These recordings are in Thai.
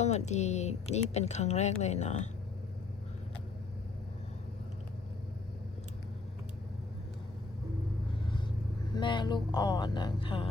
สวัสดีนี่เป็นครั้งแรกเลยนะ แม่ลูกอ่อนนะคะ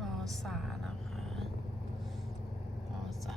รอสานะคะ รอสา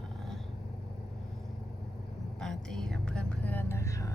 ปาร์ตี้กับเพื่อนๆนะคะ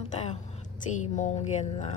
ตั้งแต่สี่โมงเย็นนะ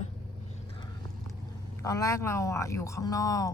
ตอนแรกเราอะอยู่ข้างนอก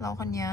เราคนเนี้ย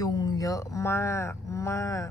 ยุงเยอะมากมาก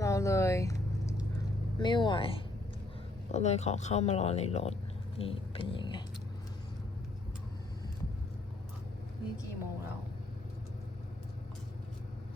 เราเลย ไม่ไหว เราเลยขอเข้ามารอในรถ นี่เป็นยังไง นี่กี่โมงแล้ว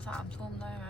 สามทุ่มได้ไหม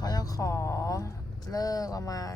เขาจะขอเลิกประมาณ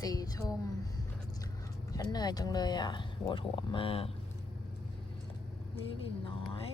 สี่ทุ่ม ฉันเหนื่อยจังเลยอะปวดหัวมาก นี่ลินน้อย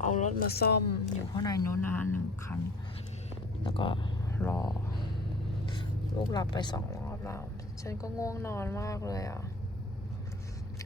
เอารถมาซ่อมอยู่ข้างในนู้นนะคะหนึ่งคัน แล้วก็รอ ลูกหลับไปสองรอบแล้ว ฉันก็ง่วงนอนมากเลยอะ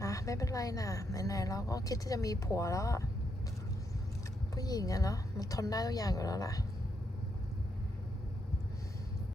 อะ ไม่เป็นไรนะไหนๆเราก็คิดที่จะมีผัวแล้วอะผู้หญิงอะเนาะมันทนได้ทุกอย่างอยู่แล้วแหละ